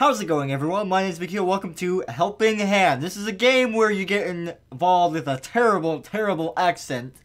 How's it going, everyone? My name is McQ, Welcome to Helping Hand. This is a game where you get involved with a terrible, terrible accent.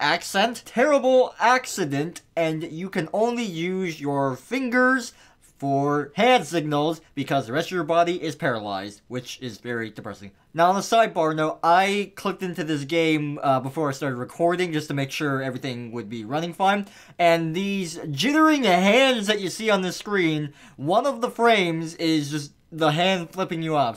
Accent? Terrible accident, and you can only use your fingers for hand signals because the rest of your body is paralyzed, which is very depressing. Now, on the sidebar note, I clicked into this game uh, before I started recording just to make sure everything would be running fine. And these jittering hands that you see on the screen, one of the frames is just the hand flipping you off,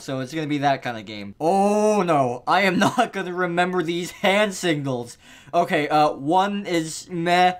so it's gonna be that kind of game. Oh no, I am not gonna remember these hand signals. Okay, uh, one is meh,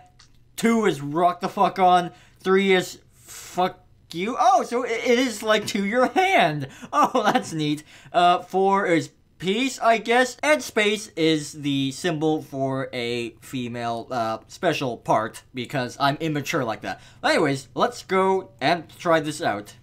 two is rock the fuck on, three is fuck you. Oh, so it is like to your hand. Oh, that's neat. Uh, four is peace, I guess, and space is the symbol for a female uh, special part because I'm immature like that. Anyways, let's go and try this out.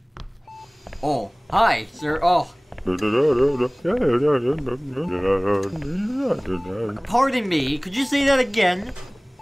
Oh, hi, sir. Oh, pardon me. Could you say that again?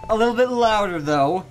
A little bit louder, though.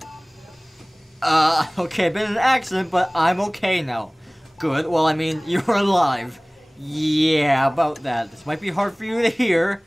Uh, okay, been an accident, but I'm okay now. Good, well, I mean, you're alive. Yeah, about that. This might be hard for you to hear.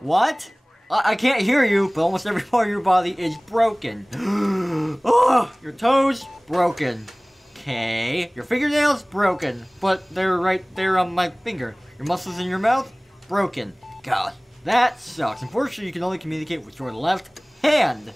What? I, I can't hear you, but almost every part of your body is broken. oh, your toes, broken. Okay, your fingernails, broken. But they're right there on my finger. Your muscles in your mouth, broken. God, that sucks. Unfortunately, you can only communicate with your left hand.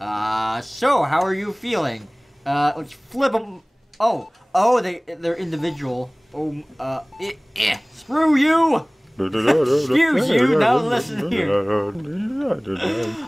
Uh, so, how are you feeling? Uh, let's flip them. Oh, oh, they, they're individual. Oh, uh, eh, eh. Screw you! Excuse you, now listen here.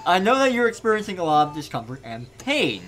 I know that you're experiencing a lot of discomfort and pain.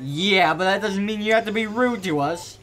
Yeah, but that doesn't mean you have to be rude to us.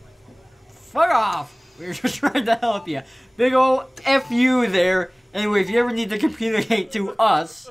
Fuck off! We are just trying to help you. Big ol' F you there. Anyway, if you ever need to communicate to us,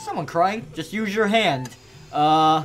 Someone crying? Just use your hand. Uh,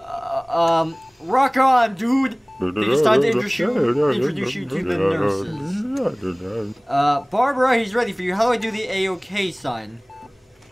uh um, rock on, dude. It's time to introduce you, introduce you to the nurses. Uh, Barbara, he's ready for you. How do I do the A-OK sign?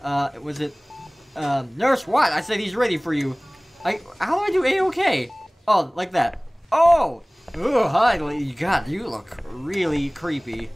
Uh, was it, um, nurse, what? I said he's ready for you. I, how do I do A-OK? Oh, like that. Oh! Oh, hi, God, you look really creepy.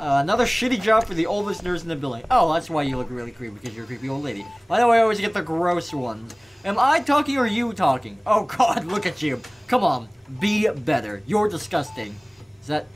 Uh, another shitty job for the oldest nurse in the building. Oh, that's why you look really creepy, because you're a creepy old lady. Why do I always get the gross ones? Am I talking or you talking? Oh god, look at you. Come on, be better. You're disgusting. Is that...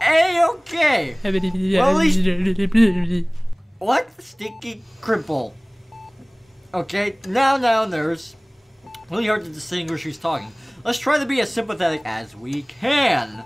A-okay! well, at least... What? Sticky cripple. Okay, now, now, nurse. Really hard to distinguish who's talking. Let's try to be as sympathetic as we can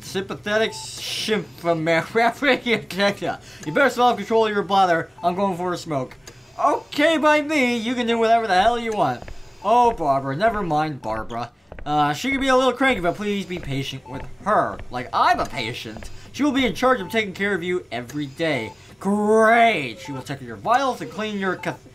sympathetic symphomatica. You better still have control of your bladder. I'm going for a smoke. Okay by me, you can do whatever the hell you want. Oh, Barbara, never mind Barbara. Uh, she can be a little cranky, but please be patient with her. Like I'm a patient. She will be in charge of taking care of you every day. Great! She will check your vitals and clean your cath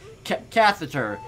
catheter.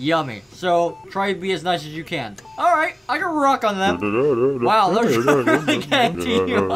Yummy. So, try to be as nice as you can. Alright, I can rock on them. wow, really getting to you.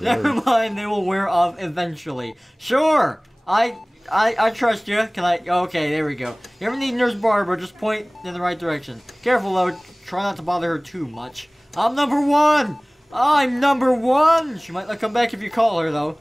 Never mind, they will wear off eventually. Sure! I I, I trust you. Can I? Okay, there we go. You ever need Nurse Barbara, just point in the right direction. Careful though, try not to bother her too much. I'm number one! I'm number one! She might not come back if you call her though.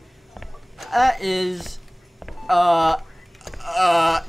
That is, uh, uh,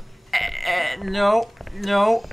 no. No.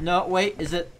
No, wait, is it...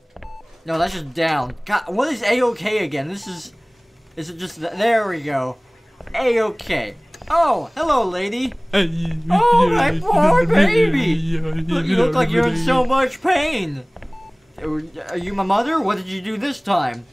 No, that's just down. God, what is A-OK again? This is... Is it just... There we go. A-OK. Oh, hello, lady. Oh, my poor baby. Look, you look like you're in so much pain. Are you my mother? What did you do this time?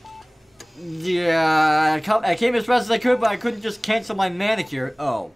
Yeah, I came as fast as I could, but I couldn't just cancel my manicure. Oh.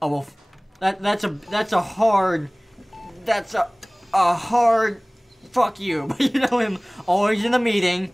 Oh, well, that, that's a, that's a hard, that's a, a hard fuck you. But you know him always in the meeting.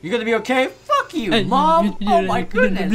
You're gonna be okay? Fuck you, mom! Oh my goodness!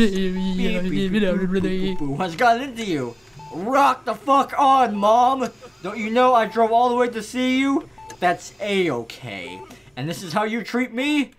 What's gotten into you? Rock the fuck on, mom! Don't you know I drove all the way to see you? That's a-okay. And this is how you treat me?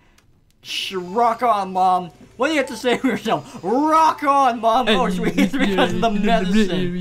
Rock on, mom. What do you have to say for yourself? Rock on, mom. Oh, sweet. It's because of the medicine.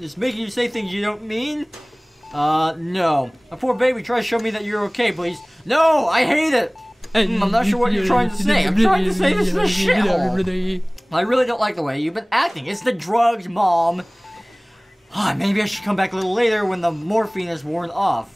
it's making you say things you don't mean? Uh, no. A poor baby, try to show me that you're okay, please. No, I hate it. Hmm, I'm not sure what you're trying to say. I'm trying to say this is a shithole. I really don't like the way you've been acting. It's the drugs, Mom. Ah, maybe I should come back a little later when the morphine is worn off.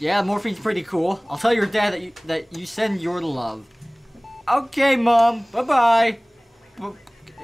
Yeah, morphine's pretty cool. I'll tell your dad that you, that you send your love. Okay, Mom. Bye-bye.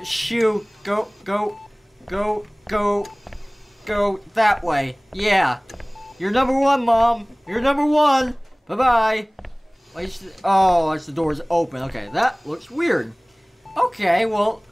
Shoo. Go, go, go, go, go that way. Yeah. You're number one, Mom. You're number one. Bye-bye. Oh, it's the door's open. Okay, that looks weird. Okay, well,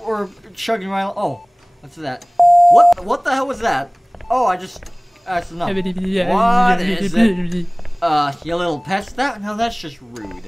we're chugging right. Oh, what's that? What? What the hell was that? Oh, I just. That's enough. What is it? Uh, you little pest. That now that's just rude.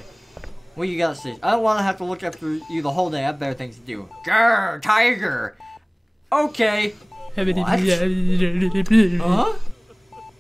What you gotta say? I don't want to have to look after you the whole day. I have better things to do. Grr, tiger. Okay. What? huh?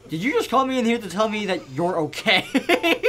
Did you just call me in here to tell me that you're okay?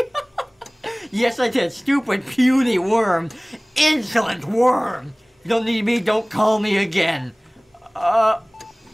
yes, I did. Stupid, puny worm. Insolent worm. You don't need me, don't call me again. Uh,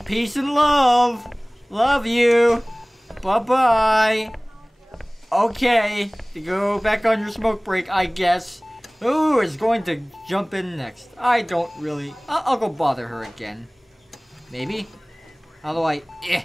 peace and love. Love you. Bye-bye. Okay, to go back on your smoke break, I guess. Who is going to jump in next? I don't really... I'll, I'll go bother her again. Maybe? How do I... Eh,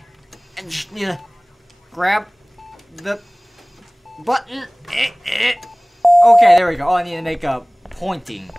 I just need to grab the button. Eh, eh. Okay, there we go. Oh, I need to make a pointing.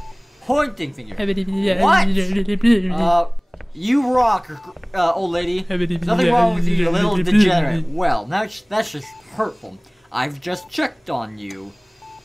Pointing finger. What? Uh, you rock, uh, old lady. Nothing wrong with you, you little degenerate. Well, now that's just hurtful. I've just checked on you.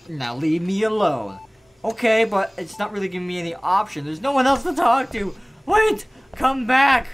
Now leave me alone. Okay, but it's not really giving me any option. There's no one else to talk to. Wait! Come back!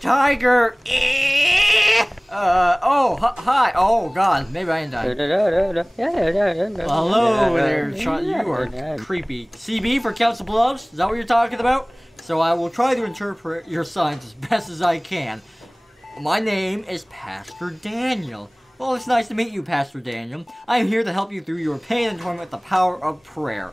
Tiger! Uh, oh, hi. Oh, God. Maybe I am dying. Hello there, Sean. You are creepy. CB for Council Bluffs? Is that what you're talking about? So I will try to interpret your signs as best as I can. My name is Pastor Daniel. Well, it's nice to meet you, Pastor Daniel. I am here to help you through your pain and torment with the power of prayer.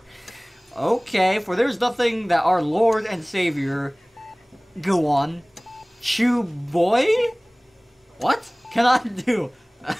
Okay, for there's nothing that our Lord and Savior... Go on. Chew boy? What can I do?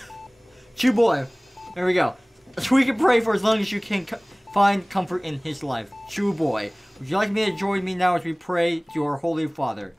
Chew boy. There we go. So we can pray for as long as you can find comfort in his life. Chew boy. Would you like me to join me now as we pray to our Holy Father?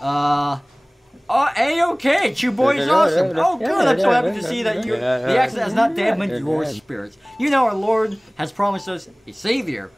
Uh... Oh, a-okay, Chew Boy is awesome. Oh, good, I'm so happy to see that you, the accident has not damaged your spirits. You know our Lord has promised us a Savior.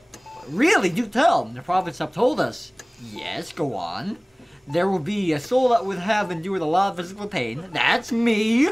Really, do tell. The prophets have told us. Yes, go on. There will be a soul that would have endured a lot of physical pain. That's me.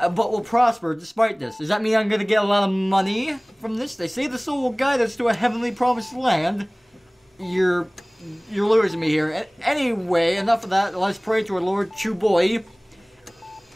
Uh, but will prosper despite this. Does that mean I'm to get a lot of money from this? They say the soul will guide us to a heavenly promised land. You're you're losing me here. Anyway, enough of that. Let's pray to our Lord Chuboy.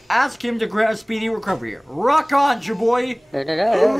Ask him to grant a speedy recovery. Rock on, Chuboy! Uh-oh,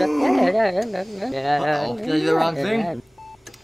did I do the wrong thing?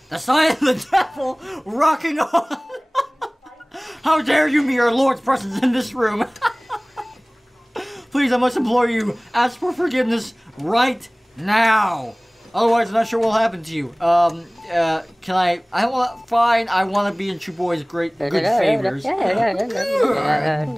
The sign of the devil rocking on! How dare you me, our Lord's presence in this room! Please, I must implore you, ask for forgiveness right now! Otherwise, I'm not sure what'll happen to you. Um, uh, can I? I want. Fine. I want to be in Chuboy's great good favors.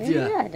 yeah.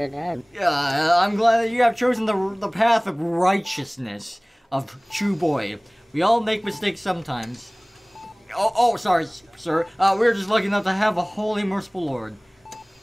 yeah. I'm glad that you have chosen the the path of righteousness of Chuboy. We all make mistakes sometimes. Oh, oh, sorry, sir. Uh, we're just lucky enough to have a holy, merciful Lord.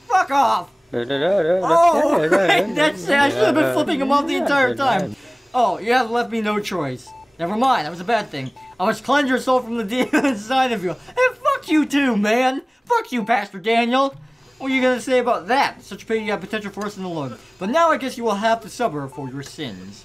Fuck off! Oh, that's it. I should have been flipping him off the entire time. Oh, you have left me no choice. Never mind, that was a bad thing. I must cleanse your soul from the demon inside of you. And fuck you too, man! Fuck you, Pastor Daniel! What are you gonna say about that? Such a pity you have potential for us in the Lord. But now I guess you will have to suffer for your sins.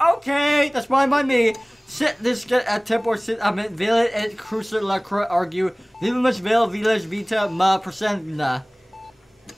Okay, that's fine by me. Sit this get at temp or sit I mean vile et crucer la croix argue. Vivimus vel village vita ma presenta.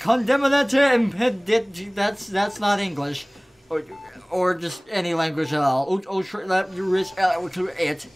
Condemnata impedit that's that's not English. Or, or just any language at all. Oh, oh, let you risk it.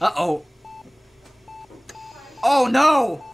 Uh oh. Oh no!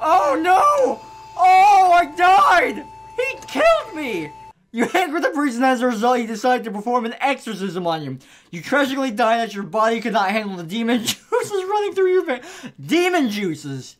Oh no! Oh, I died! He killed me! You angered the priest and as a result he decided to perform an exorcism on you. You tragically died as your body could not handle the demon juices running through your veins. Demon juices!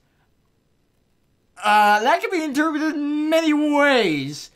Uh, that can be interpreted in many ways.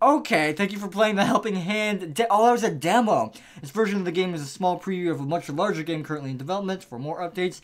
Okay, thank you for playing the Helping Hand. De- oh, that was a demo. This version of the game is a small preview of a much larger game currently in development. For more updates,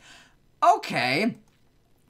okay,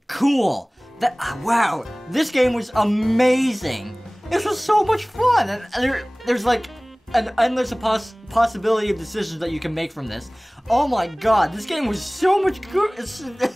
cool. That uh, wow, this game was amazing. This was so much fun, and there, there's like an endless poss- possibility of decisions that you can make from this. Oh my god, this game was so much good.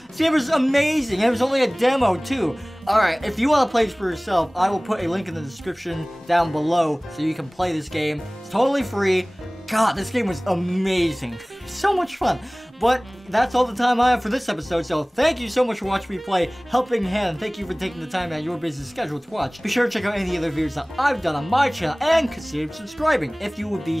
this game was amazing. It was only a demo too. Alright, if you want to play this for yourself, I will put a link in the description down below so you can play this game. It's totally free. God, this game was amazing. so much fun. But that's all the time I have for this episode, so thank you so much for watching me play Helping Hand. Thank you for taking the time out of your busy schedule to watch. Be sure to check out any other videos that I've done on my channel and consider subscribing if you would be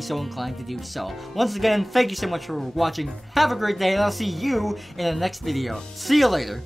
so inclined to do so. Once again, thank you so much for watching. Have a great day, and I'll see you in the next video. See you later.